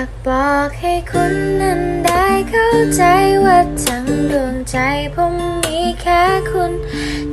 อยากบอกให้คุณนั้นได้เข้าใจว่าทั้งดวงใจผมมีแค่คุณ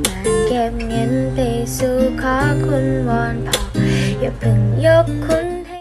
งานเก็บเงินไปสู่ขอคุณวอนพออย่าเพิ่งยกคุณให้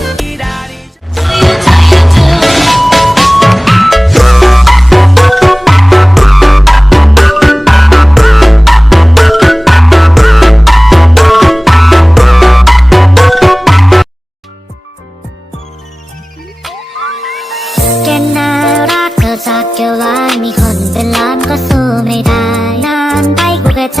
า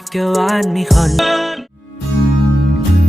จากเกวานมีคน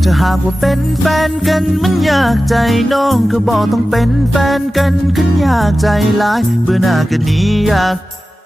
จะหากว่าเป็นแฟนกันมันยากใจน้องก็บอกต้องเป็นแฟนกันขึ้นยากใจหลาย เบื่อหน้ากันนี้อยาก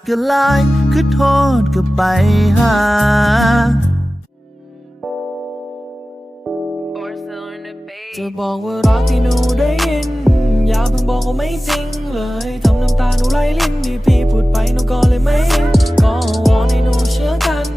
ก็ลายคือโทษก็ไปหาจะบอกว่ารักที่หนูได้ยิน อย่าเพิ่งบอกว่าไม่จริงเลยทำน้ำตาหนูไหลลิ้นที่พี่พูดไปหนูก็เลยไม่เห็นก็วอนให้หนูเชื่อกันเรื่องอ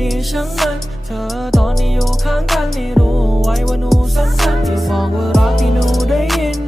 ดีช่างมันเธอตอนนี้อยู่ข้างกันให้รู้ไว้ว่าหนูสำคัญจะบอกว่ารักที่หนูได้ยิน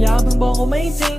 อย่าเพิ่งบอกว่าไม่จริง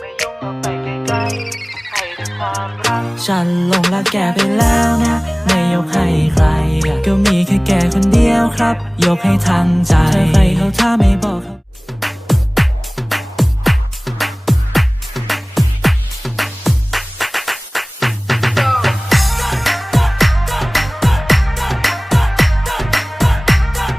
ไม่ยุ่งเอาไปไกลๆให้ความรักฉันลงรักแกไปแล้วนะ ไม่ยกให้ใคร ก็มีแค่แกคนเดียวครับ ยกให้ทั้งใจเธอใครเขาถ้าไม่บอก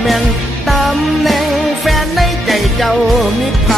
แม่นตำแหน่งแฟนในใจเจ้ามีไผ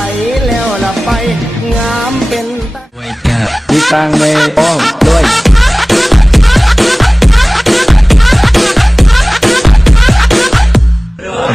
แล้วละไป งามเป็นตามีตังค์ในอ้อมด้วย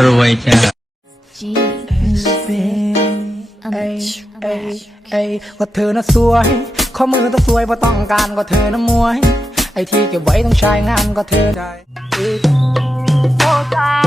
รวยจ้ะเอ้ยเอ้ยเอ้ยว่าเธอน่ะสวย ข้อมือต้องสวยเพราะต้องการก็เธอน่ะมวย ไอ้ที่เก็บไว้ต้องใช้งานก็เธอได้แ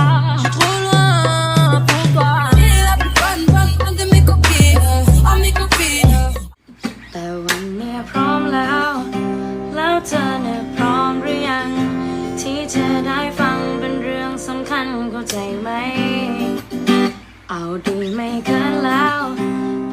าดีไม่เกินแล้ว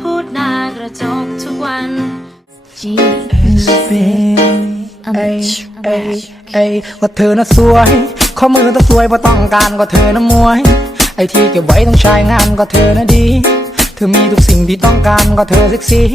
พูดหน้ากระจกทุกวันเอ้ยเอ้ยเอ้ยว่าเธอน่ะสวย ข้อมือต้องสวยเพราะต้องการก็เธอน่ะมวย ไอที่เก็บไว้ต้องใช้งานก็เธอน่ะดี เธอมีทุกสิ่งที่ต้องการก็เธอเซ็กซี่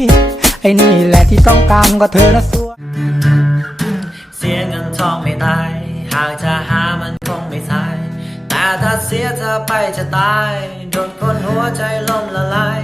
ไอ้นี่แหละที่ต้องการก็เธอน่ะสวย แต่ถ้าเสียเธอไปจะตาย โดนคนหัวใจล่มละลาย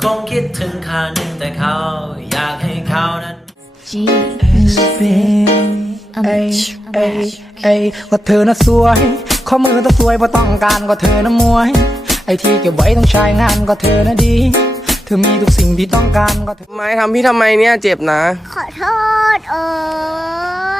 คงคิดถึงค่าหนึ่งแต่เขา อยากให้เขานั้นเอ้ยเอ้ยเอ้ยว่าเธอน่ะสวย ข้อมือต้องสวยเพราะต้องการก็เธอน่ะมวย ไอ้ที่เก็บไว้ต้องใช้งานก็เธอน่ะดี เธอมีทุกสิ่งที่ต้องการก็เธอ ไม้ทำพี่ทำไมเนี่ยเจ็บนะ ขอโทษเออ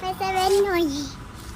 ไปเซเว่นหน่อย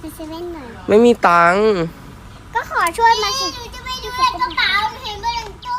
ไปเซเว่นหน่อย ไม่มีตังค์ก็ข อช่วยมาสิหนูจะไปดูในกระเป๋าเห็นบ้างตู้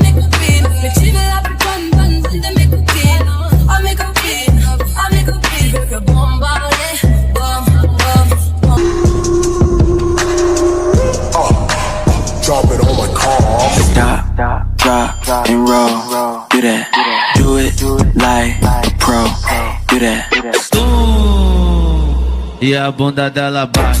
E a bunda dela bate,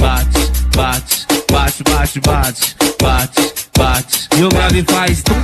bate, bate, bate, bate, bate, bate, bate. E o grave faz. tum. ”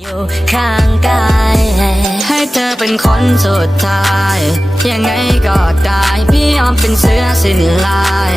อยู่ข้างกายให้เธอเป็นคนสุดท้าย ยังไงก็ได้ พี่ยอมเป็นเสื้อสินลาย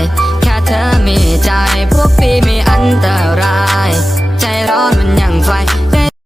เธอมีใจ พวกพี่มีอันตราย ใจร้อนมันยังไฟ